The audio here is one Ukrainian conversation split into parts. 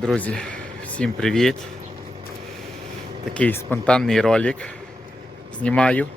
Друзі, всім привіт! Такий спонтанний ролик знімаю.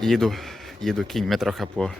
Їду, їду кіньми трохи по,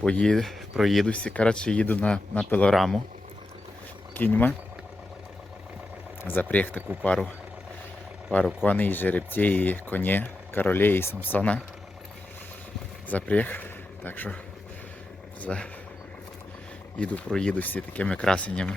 поїду, проїдуся. Коротше, їду на, на пилораму кіньма. Запряг таку пару, пару коней, жеребців і коні, королей і Самсона. Запряг. Так що за... їду, проїдуся такими красеннями.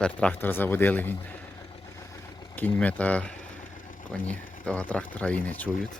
Тепер трактор заводили він. Кіньми та коні того трактора і не чують.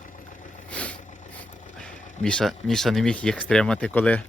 Міша, Міша не міг їх стримати, коли,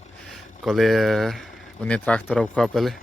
коли вони трактора вхопили.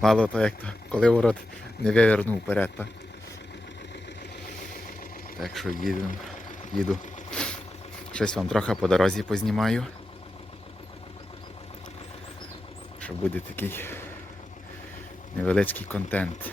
Мало то як то, коли урод не вивернув вперед. Так, так що їду, їду. Щось вам трохи по дорозі познімаю. Що буде такий невеличкий контент.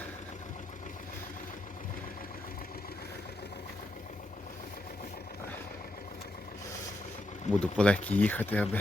Буду полегкі їхати, аби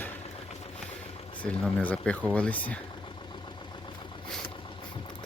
сильно не запихувалися.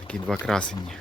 Такі два красені.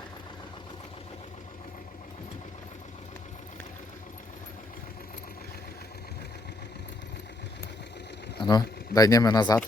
Ану, дай ними назад.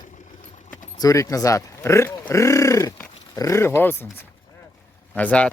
Цурик назад. Р, р, р, Говсенс. Назад.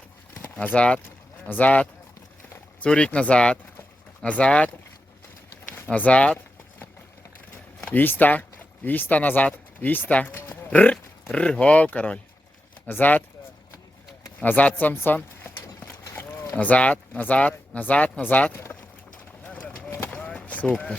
Назад. Назад. Цурик назад. Назад. Назад. Віста. Віста назад. Віста. Р, р, гов, король. Назад. Назад, Самсон. Назад, назад, назад, назад. Супер.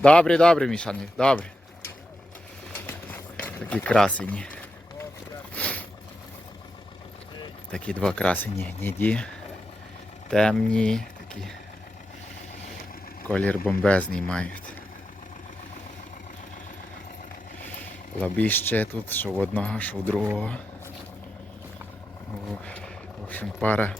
Добре, добре, Мішані, добре. Такі красені. Такі два красені гніді. Темні, такі. Колір бомбезний мають. Лабіще тут, що в одного, що в другого. В общем, пара,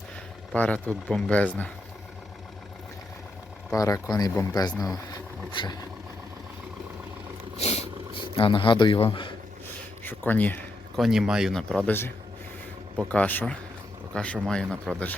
пара тут бомбезна. Пара коней. Вообще. А нагадую вам, що коні, коні маю на продажі. Поки що. Поки що маю на продажі.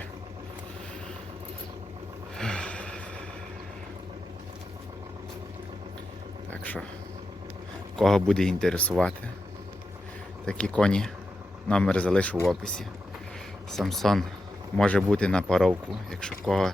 Так що, кого буде інтересувати, такі коні, номер залишу в описі. Самсон може бути на паровку, якщо кого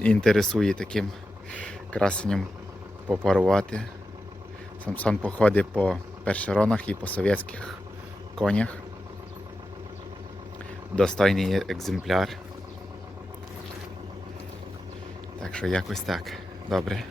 інтересує, таким красенням попарувати. Самсон походить по першеронах і по совєтських конях. Достойний екземпляр. Так що якось так. Добре.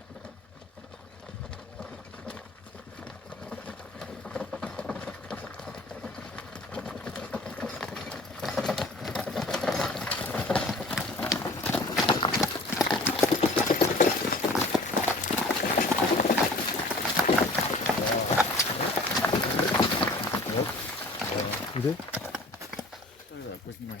Познімай.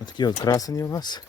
Отакі от красені у нас.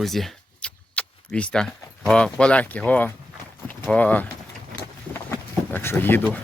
Друзі, віста. Го, полегкі, го. Го. Так що їду.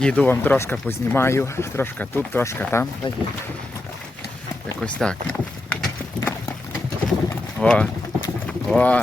Їду вам трошки познімаю. Трошки тут, трошки там. Якось так. О. О.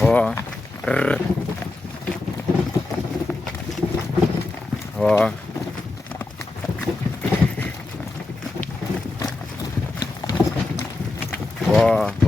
О. Р. О.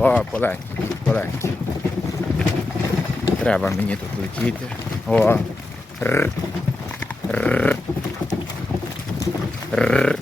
О, полегкі, полегкі. Треба мені тут летіти. О. Р. Р. Р.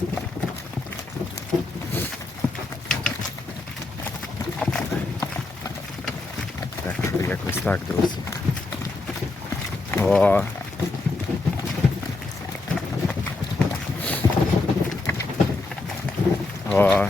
Так якось так, друзі. О. О.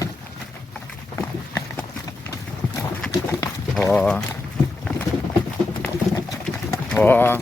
О.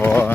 О.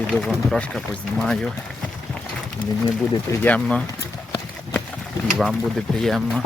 Іду вам трошки познімаю. Мені буде приємно. І вам буде приємно.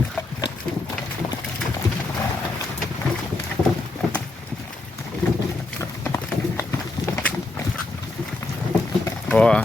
О.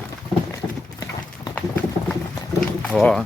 О.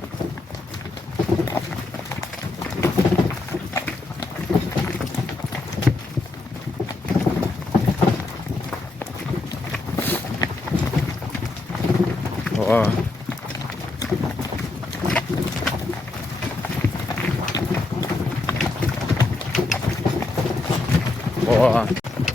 О.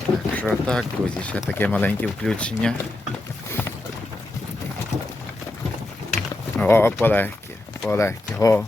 Так що так, друзі, ще таке маленьке включення. О, полегкі, полегкі, о.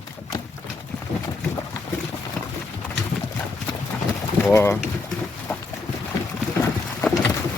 О.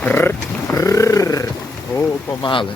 Р, р, О, помали.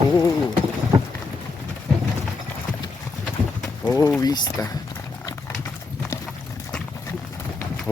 О. О, віста.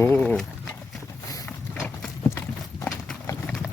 О.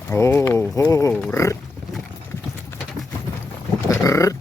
О, о, р. Р.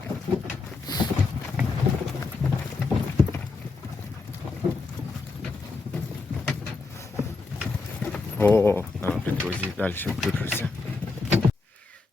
О, добре, друзі, далі включуся.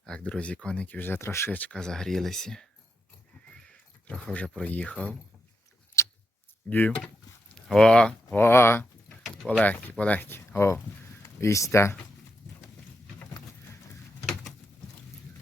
Так, друзі, коники вже трошечки загрілися. Трохи вже проїхав. Дю. О, о, полегкі, полегкі. О, віста.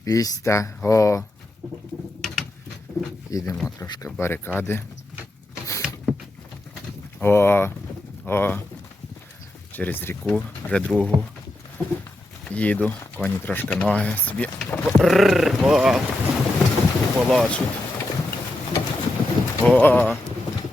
Піста, о. Їдемо трошки барикади. О, о. Через ріку, вже другу. Їду, коні трошки ноги собі. О, полочуть. О,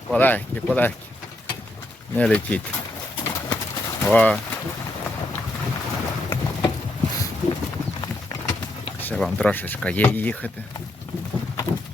полегкі, полегкі. Не летіть. О. Ще вам трошечки є їхати,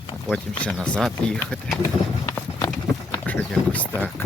а потім ще назад їхати. Так що якось так.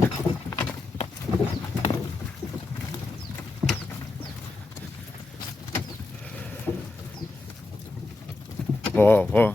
О, о.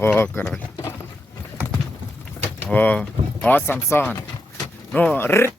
О, король. О, о, Самсон. Ну, р, р.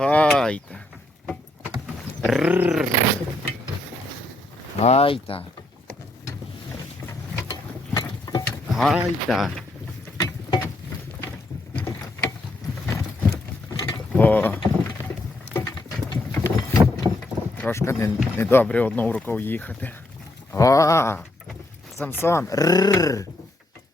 Гайта. Гайта. Гайта. О. Трошки не, недобре одною рукою їхати. О! Самсон. Рррр.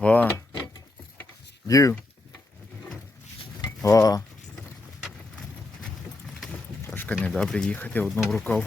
О. Ю. О. Трошки недобре їхати одною рукою.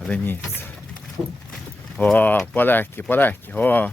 Але ніц. О, полегкі, полегкі, о.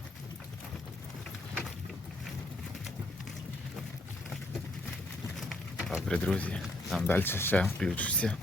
Добре, друзі, там далі ще включуся.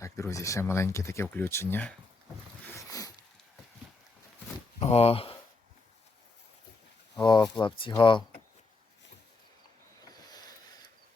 Так, друзі, ще маленьке таке включення. О. О, хлопці, о.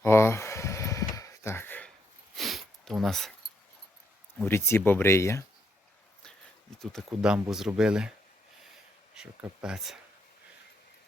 О. У нас у ріці бобри є. І тут таку дамбу зробили, що капець.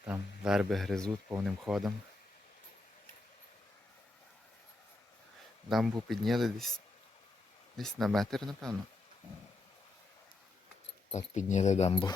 Там верби гризуть повним ходом. Дамбу підняли десь, десь на метр, напевно. Так, підняли дамбу.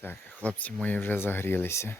Так, хлопці мої вже загрілися.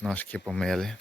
Ножки помили.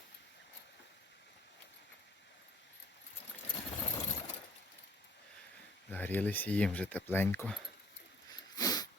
Нагрілися їм вже тепленько.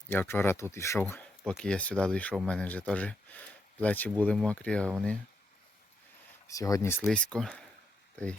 Я вчора тут йшов, поки я сюди дійшов, в мене вже теж плечі були мокрі, а вони сьогодні слизько. Та й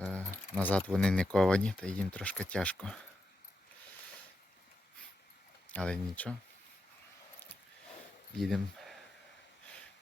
е, назад вони не ковані, та їм трошки тяжко. Але нічого. Їдемо.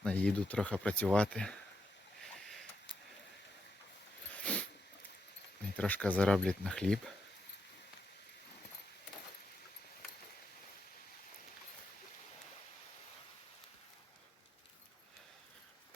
Наїду трохи працювати. І трошки зароблять на хліб.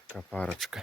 Така парочка.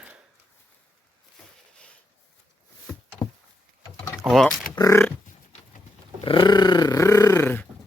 О!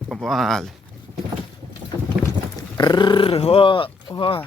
Помаль. О! О!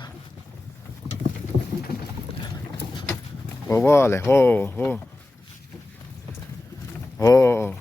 Повали, го, го. О.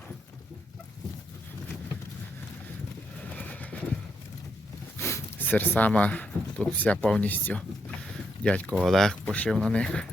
Серсама тут вся повністю. Дядько Олег пошив на них.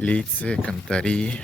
Ліци, кантарі,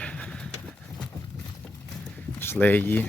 шлеї,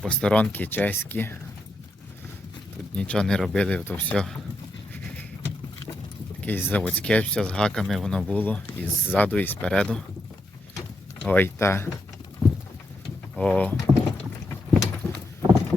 посторонки чеські. Тут нічого не робили, то все. Якесь заводське, все з гаками воно було. І ззаду, і спереду. Ой та. О.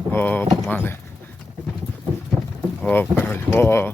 О, помали. О, король. О.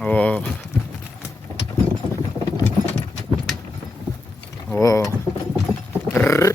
О. О. Рр.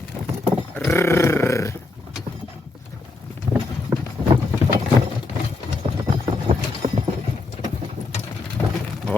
Рр.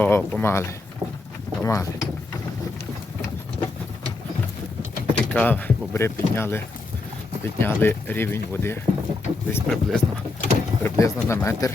О, помали. Помали. Ріка, бобри підняли, підняли рівень води. Десь приблизно, приблизно на метр.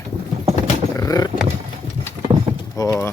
О,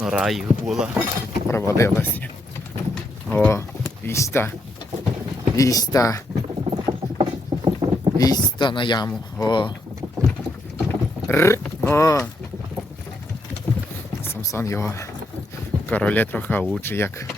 нора їх була, провалилася. О, віста. Віста. Віста на яму. О. О. Самсон його короле трохи учить, як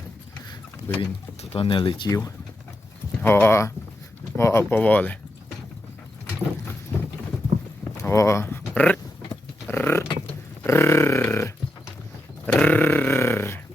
би він тут не летів. О, о, поволі. О,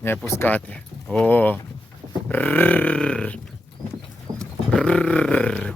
не пускати. О,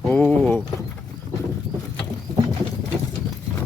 о,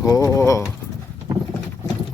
о,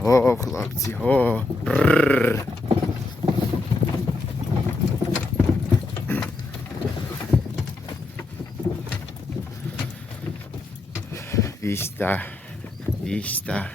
о, хлопці, о, р. Віста, віста.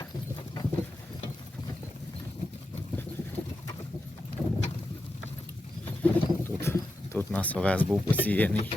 Тут, тут у нас овес був посіяний.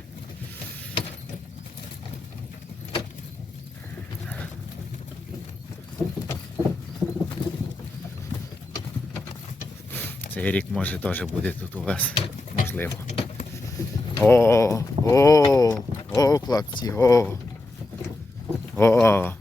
Цей рік може теж буде тут овес, можливо. О, о, о, хлопці, о. О!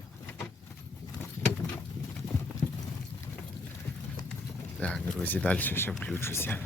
Так, друзі, далі ще включуся.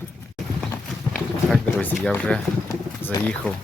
Так, друзі, я вже заїхав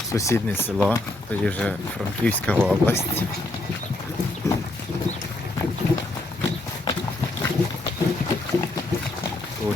в сусіднє село, тоді вже Франківська область.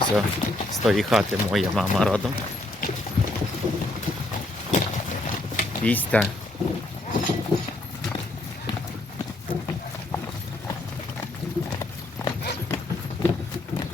Все, з тої хати моя мама родом. Піста.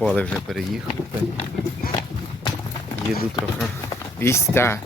Поле вже переїхав. Їду трохи. Вістя.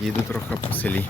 Їду трохи по селі.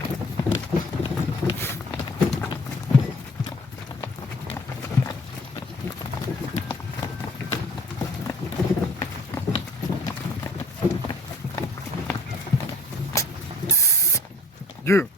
Дю.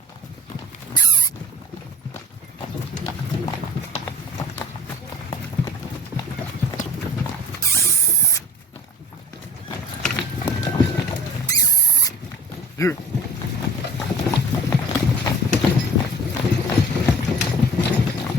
Дю.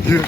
Є.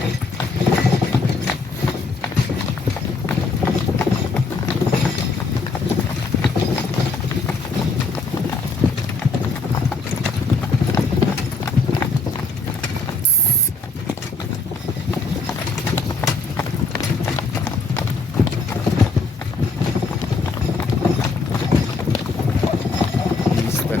Їсти.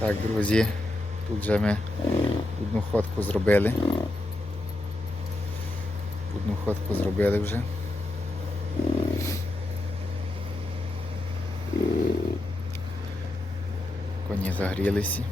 Так, друзі, тут вже ми одну ходку зробили. Одну ходку зробили вже. Коні загрілися.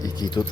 Ці, Який тут,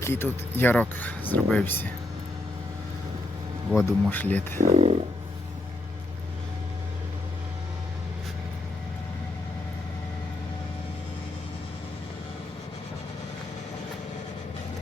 який тут ярок зробився. Воду муш лити.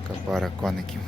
Така пара коників.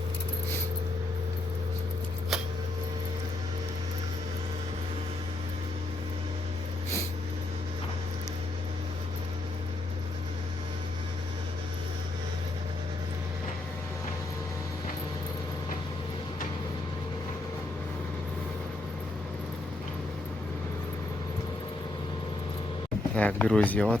Так, друзі, от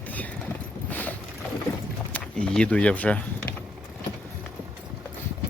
їду я вже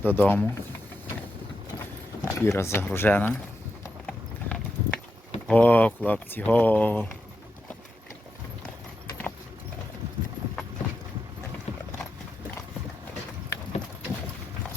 додому. Фіра загружена. О, хлопці, о!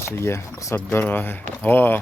Ще є кусок дороги. О!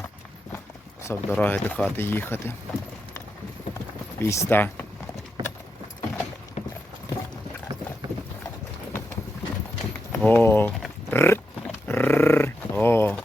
Кусок дороги до хати їхати. Віста. О, р, р, о.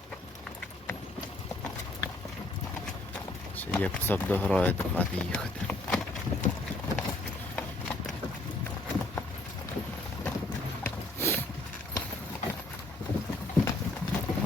Ще є кусок до грою до хати їхати.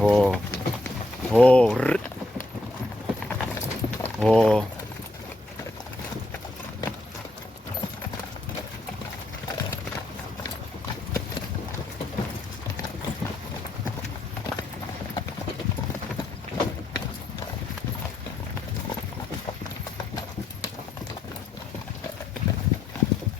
О, о, р. О.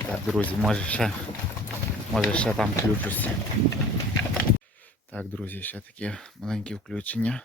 Так, друзі, може ще, може ще там включуся. Так, друзі, ще таке маленьке включення.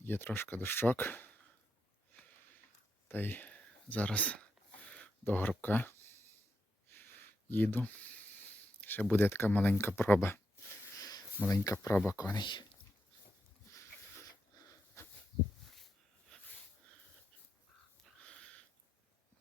Є трошки дощок. Та й зараз до гробка їду. Ще буде така маленька проба. Маленька проба коней.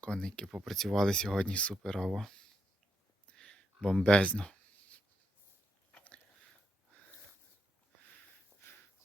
Конники попрацювали сьогодні суперово. Бомбезно.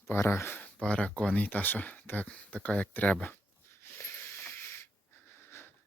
Пара, пара коней, та що так, така як треба.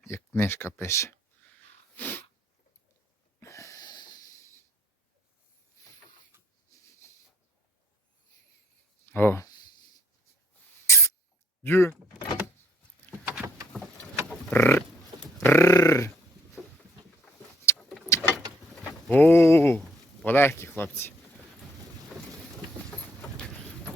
Як книжка пише. О. Є. Рр. О, полегкі хлопці.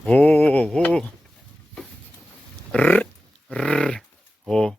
О, о. Р, р, о.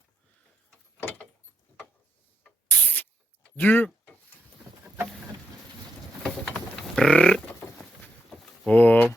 Є. Р. О.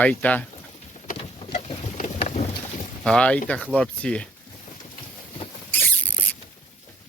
Айта. Айта, хлопці.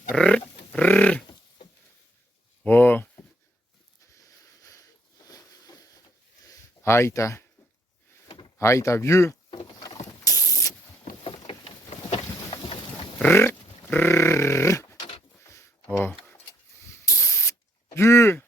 Р, р. О. Айта. Айта в'ю. Р, р. О. В'ю.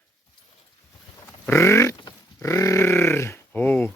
Р, р. О.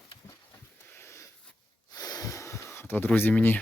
То, друзі, мені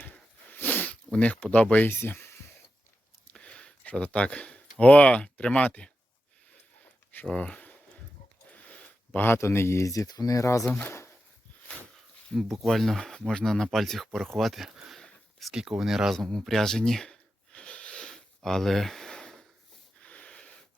у них подобається. Що то так. О, тримати. Що багато не їздять вони разом. Буквально можна на пальцях порахувати, скільки вони разом упряжені. Але,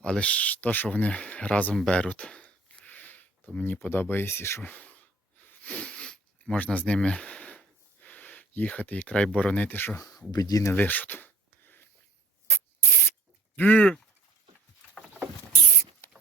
але ж то, що вони разом беруть, то мені подобається, що можна з ними їхати і край боронити, що в біді не лишуть. Ді.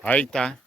Айта.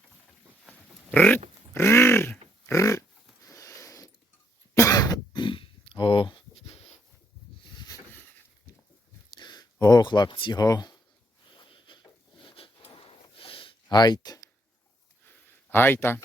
О. О, хлопці, о. Айт. Айта.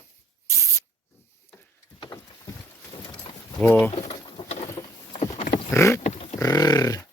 О. Р. Р.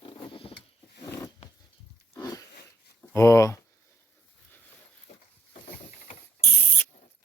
О.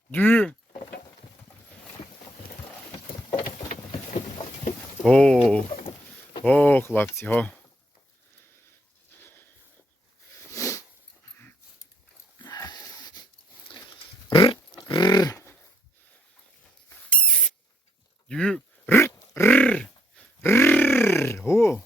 Ді. О. О, хлопці, о. Р. Р. Ді. Р. Р. Р. О.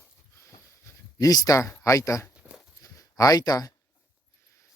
Іста, айта. Айта.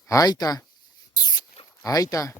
Айта. Айта.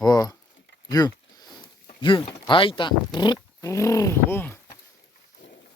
О. Ю. Ю. Айта. Р. Р. О.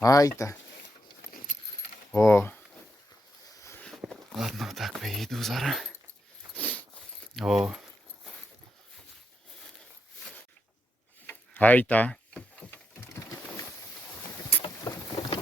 Айта. О. Ладно, так вийду зараз. О.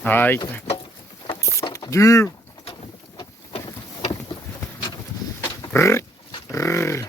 Айта. Айта. Дю. Р. Р.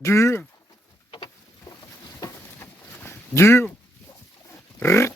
Дю. Дю. Р.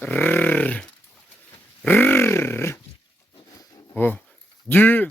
Р. Р. О. Дю.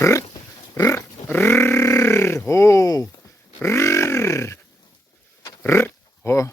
Р. Р. Р. О. Р. Р. О.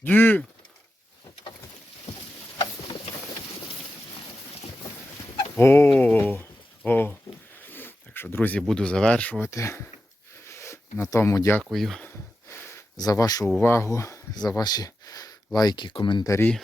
Дю. О, о. Так що, друзі, буду завершувати. На тому дякую за вашу увагу, за ваші лайки, коментарі.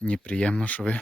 Мені приємно, що ви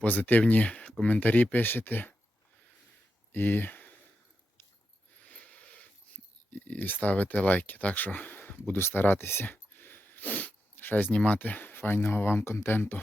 позитивні коментарі пишете і, і ставите лайки. Так що буду старатися ще знімати файного вам контенту.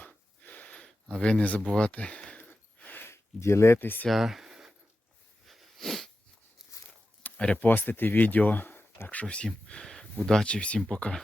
А ви не забувати ділитися, репостити відео. Так що всім удачі, всім пока.